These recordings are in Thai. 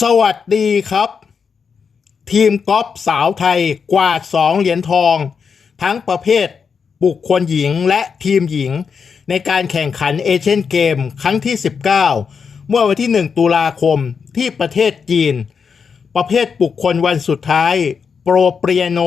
สวัสดีครับ ทีมกอล์ฟสาวไทยกวาด 2 เหรียญทอง ทั้งประเภทบุคคลหญิงและทีมหญิง ในการแข่งขันเอเชียนเกมครั้งที่ 19 เมื่อวันที่ 1 ตุลาคมที่ประเทศจีน ประเภทบุคคลวันสุดท้าย โปรเปรียโน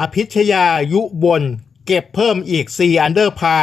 อภิชยายุบน เก็บเพิ่มอีก 4 อันเดอร์พา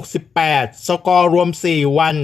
68 สกอร์รวม 4 วัน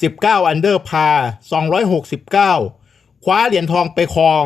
19 อันเดอร์พา 269 คว้าเหรียญทองไปครอง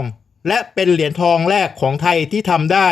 และเป็นเหรียญทองแรกของไทยที่ทำได้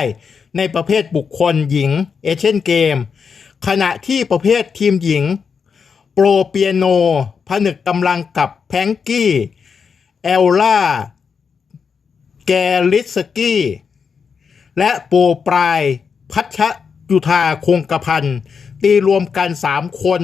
ในประเภทบุคคลหญิงเอเชียนเกม ขณะที่ประเภททีมหญิง โปรเปียโน ผนึกกำลังกับแพงกี้เอลล่า แกลิสกี้ และโปรปลาย พัชจุธาคงกระพันตีรวมกัน 3 คน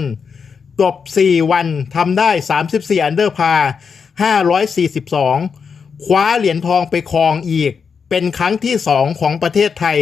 จบ4 วันทำได้ 34 อันเดอร์พา 542 คว้าเหรียญทองไปครองอีก เป็นครั้งที่ 2 ของประเทศไทย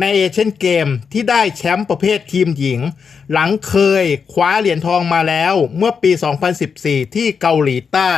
ในเอเชียนเกมที่ได้แชมป์ประเภททีมหญิง หลังเคยคว้าเหรียญทองมาแล้วเมื่อปี 2014 ที่เกาหลีใต้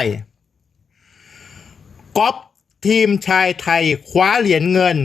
กอล์ฟทีมชายไทยคว้าเหรียญเงิน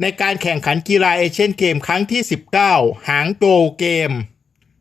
ในการแข่งขันกีฬาเอเชียนเกมครั้งที่ 19 หางโจวเกม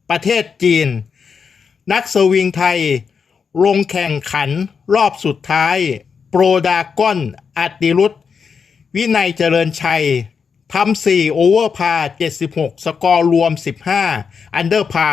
ประเทศจีน นักสวิงไทย ลงแข่งขันรอบสุดท้าย โปรดากอนอัติรุตวินัยเจริญชัยทำ4โอเวอร์พา 76 สกอร์รวม 15 อันเดอร์พา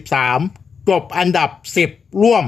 273 จบอันดับ 10 ร่วม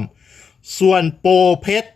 ส่วนโปรเพชร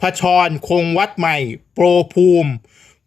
พชรคงวัดใหม่ โปรภูมิ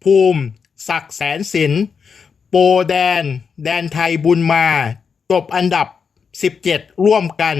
ภูมิ ศักแสนสินโปรแดน แดนไทยบุญมา จบอันดับ 17 ร่วมกัน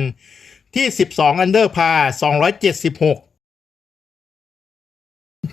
ที่ 12 อันเดอร์พา 276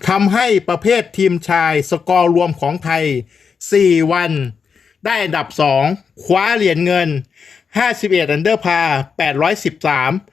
ทำให้ประเภททีมชายสกอร์รวมของไทย 4 วัน ได้อันดับ 2 คว้าเหรียญเงิน 51 อันเดอร์พา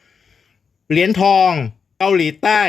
813 เหรียญทองเกาหลีใต้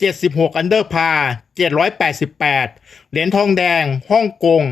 76 อันเดอร์พา 788 เหรียญทองแดงฮ่องกง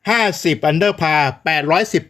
50 อันเดอร์พา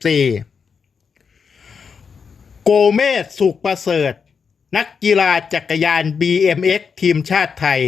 814 โกเมสสุขประเสริฐ นักกีฬาจักรยาน BMX ทีมชาติไทย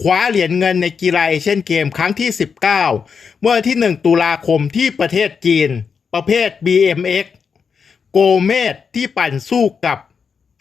คว้าเหรียญเงินในกีฬาเอเชียนเกมครั้งที่ 19 เมื่อวันที่ 1 ตุลาคมที่ประเทศจีน ประเภท BMX โกเมสที่ปั่นสู้กับ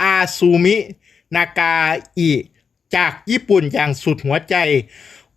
อาซูมิ นากาอิจากญี่ปุ่นอย่างสุดหัวใจ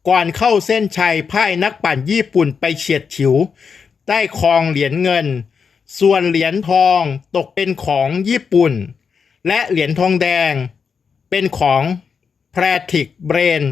ก่อนเข้าเส้นชัยพ่ายนักปั่นญี่ปุ่นไปเฉียดฉิว ได้ครองเหรียญเงิน ส่วนเหรียญทองตกเป็นของญี่ปุ่น และเหรียญทองแดงเป็นของแพรติกเบรน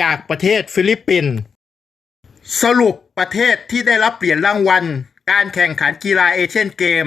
จากประเทศฟิลิปปินส์สรุปประเทศที่ได้รับเหรียญรางวัล การแข่งขันกีฬาเอเชียนเกม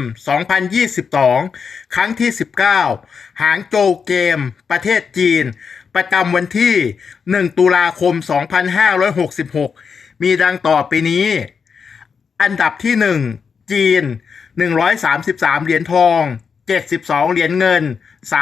2022 ครั้งที่ 19 หางโจวเกม ประเทศจีน ประจำวันที่ 1 ตุลาคม 2566 มีดังต่อไปนี้ อันดับที่ 1 จีน 133 เหรียญทอง 72 เหรียญเงิน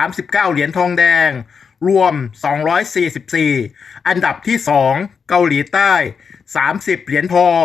39 เหรียญทองแดง รวม 244 อันดับที่ 2 เกาหลีใต้ 30 เหรียญทอง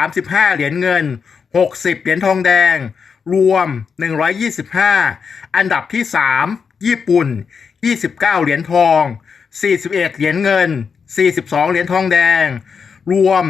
35 เหรียญเงิน 60 เหรียญทองแดง รวม 125 อันดับที่ 3 ญี่ปุ่น 29 เหรียญทอง 41 เหรียญเงิน 42 เหรียญทองแดง รวม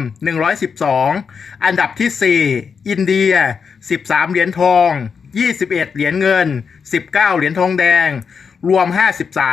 112 อันดับที่ 4 อินเดีย 13 เหรียญทอง 21 เหรียญเงิน 19 เหรียญทองแดง รวม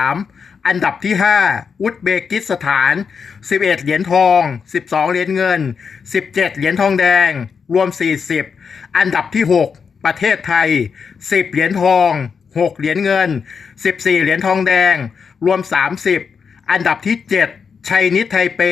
53 อันดับที่ 5 อุซเบกิสถาน 11 เหรียญทอง 12 เหรียญเงิน 17 เหรียญทองแดง รวม 40 อันดับที่ 6 ประเทศไทย 10 เหรียญทอง 6 เหรียญเงิน 14 เหรียญทองแดง รวม 30 อันดับที่ 7ชัยนิดไทเป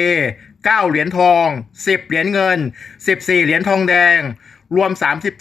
9 เหรียญทอง 10 เหรียญเงิน 14 เหรียญทองแดง รวม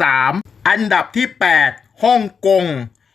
33 อันดับที่ 8 ฮ่องกง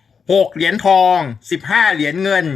6 เหรียญทอง 15 เหรียญเงิน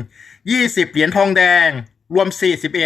20 เหรียญทองแดง รวม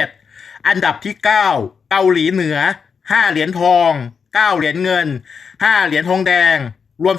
41 อันดับที่ 9 เกาหลีเหนือ 5 เหรียญทอง 9 เหรียญเงิน 5 เหรียญทองแดง รวม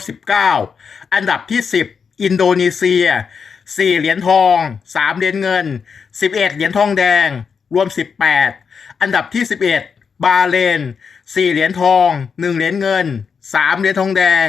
19 อันดับที่ 10 อินโดนีเซีย4เหรียญทอง3เหรียญเงิน11เหรียญทองแดง รวม18 อันดับที่ 11 บาเลน 4 เหรียญทอง 1 เหรียญเงิน 3 เหรียญทองแดง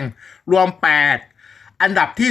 รวม 8 อันดับที่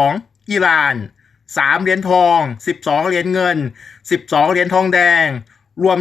12 อิหร่าน 3 เหรียญทอง 12 เหรียญเงิน 12 เหรียญทองแดง รวม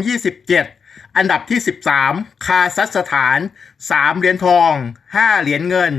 27 อันดับที่ 13 คาซัคสถาน 3 เหรียญทอง 5 เหรียญเงิน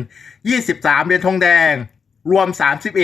23 เหรียญทองแดง รวม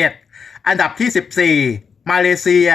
31 อันดับที่ 14 มาเลเซีย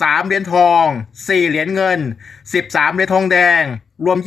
3 เหรียญทอง 4 เหรียญเงิน 13 เหรียญทองแดง รวม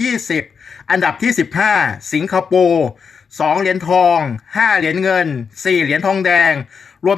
20 อันดับที่ 15 สิงคโปร์2เหรียญทอง 5 เหรียญเงิน 4 เหรียญทองแดง รวม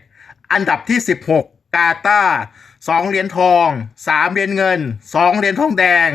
11 อันดับที่ 16 กาตาร์2เหรียญทอง 3 เหรียญเงิน 2 เหรียญทองแดง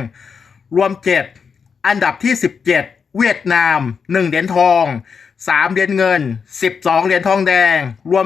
รวม 7 อันดับที่ 17 เวียดนาม 1 เหรียญทอง 3 เหรียญเงิน 12 เหรียญทองแดง รวม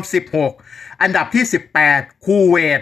16 อันดับที่ 18 คูเวต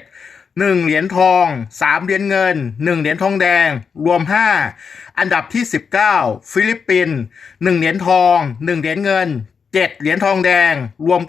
1เหรียญทอง3เหรียญเงิน1เหรียญทองแดง รวม5อันดับที่19ฟิลิปปินส์1เหรียญทอง1เหรียญเงิน7เหรียญทองแดง รวม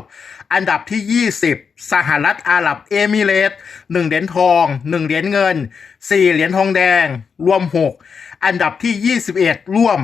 9อันดับที่20สหรัฐอาหรับเอมิเรตส์1เหรียญทอง1เหรียญเงิน4เหรียญทองแดง รวม6อันดับที่21ร่วม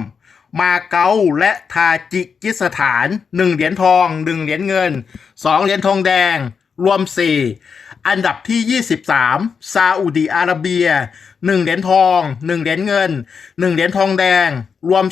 มาเก๊าและทาจิกิสถาน 1 เหรียญทอง 1 เหรียญเงิน 2 เหรียญทองแดง รวม 4 อันดับที่ 23 ซาอุดีอาระเบีย 1 เหรียญทอง 1 เหรียญเงิน 1 เหรียญทองแดง รวม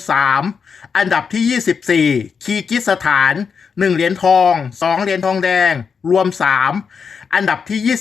3 อันดับที่ 24 คีกิสถาน 1 เหรียญทอง 2 เหรียญทองแดง รวม 3 อันดับที่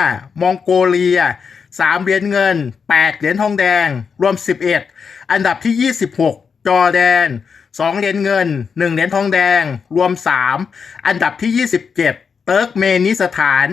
25 มองโกเลีย 3 เหรียญเงิน 8 เหรียญทองแดง รวม 11 อันดับที่ 26 จอแดน 2 เหรียญเงิน 1 เหรียญทองแดง รวม 3 อันดับที่ 27 เติร์กเมนิสถาน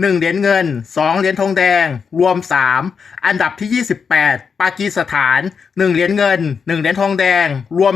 1 เหรียญเงิน 2 เหรียญทองแดง รวม 3 อันดับที่ 28 ปากีสถาน 1 เหรียญเงิน 1 เหรียญทองแดง รวม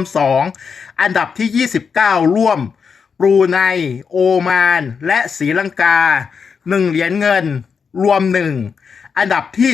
2 อันดับที่ 29 ร่วมบรูไน โอมาน และศรีลังกา 1 เหรียญเงิน รวม 1 อันดับที่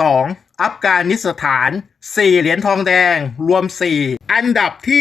32 อัฟกานิสถาน 4 เหรียญทองแดง รวม 4 อันดับที่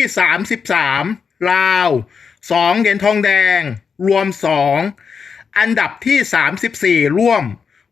33 ลาว 2 เหรียญทองแดง รวม 2 อันดับที่ 34 ร่วม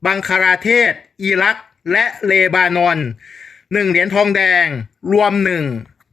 บังคลาเทศ อิรัก และเลบานอน1เหรียญทองแดง รวม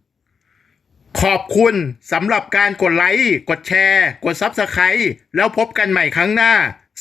1ขอบคุณสำหรับการกดไลค์ กดแชร์ กด Subscribe แล้วพบกันใหม่ครั้งหน้า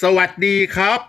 สวัสดีครับ